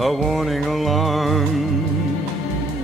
a warning alarm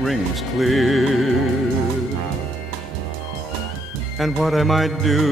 rings clear. And what am I doing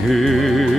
here?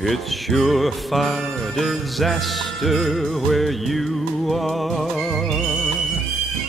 It's surefire disaster where you are.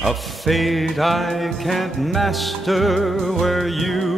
A fate I can't master where you.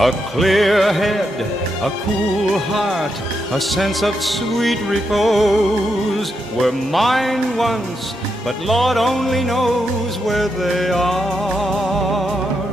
A clear head, a cool heart, a sense of sweet repose were mine once, but Lord only knows where they are.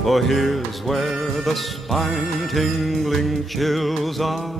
For here's where the spine tingling chills are.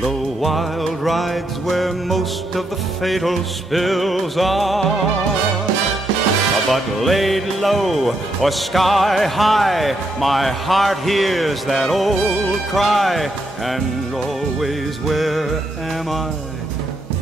The wild rides where most of the fatal spills are. But laid low or sky high, my heart hears that old cry. And always, where am I?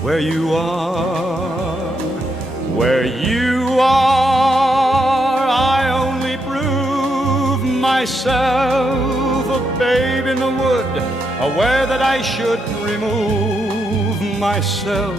Where you are. Where you are, I only prove myself a babe in the wood, aware that I should remove myself.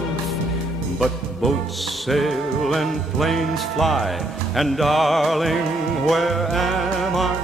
But boats sail and planes fly, and darling, where am I?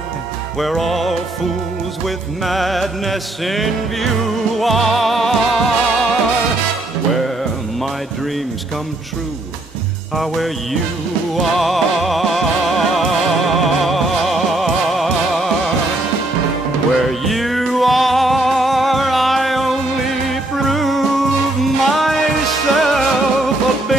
Where all fools with madness in view are. Where my dreams come true are where you are. Where you are,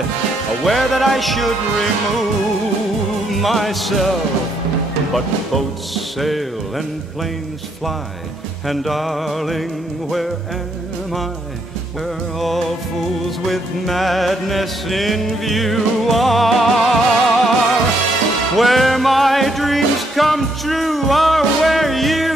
aware that I should remove myself. But boats sail and planes fly, and darling, where am I? Where all fools with madness in view are. Where my dreams come true are where you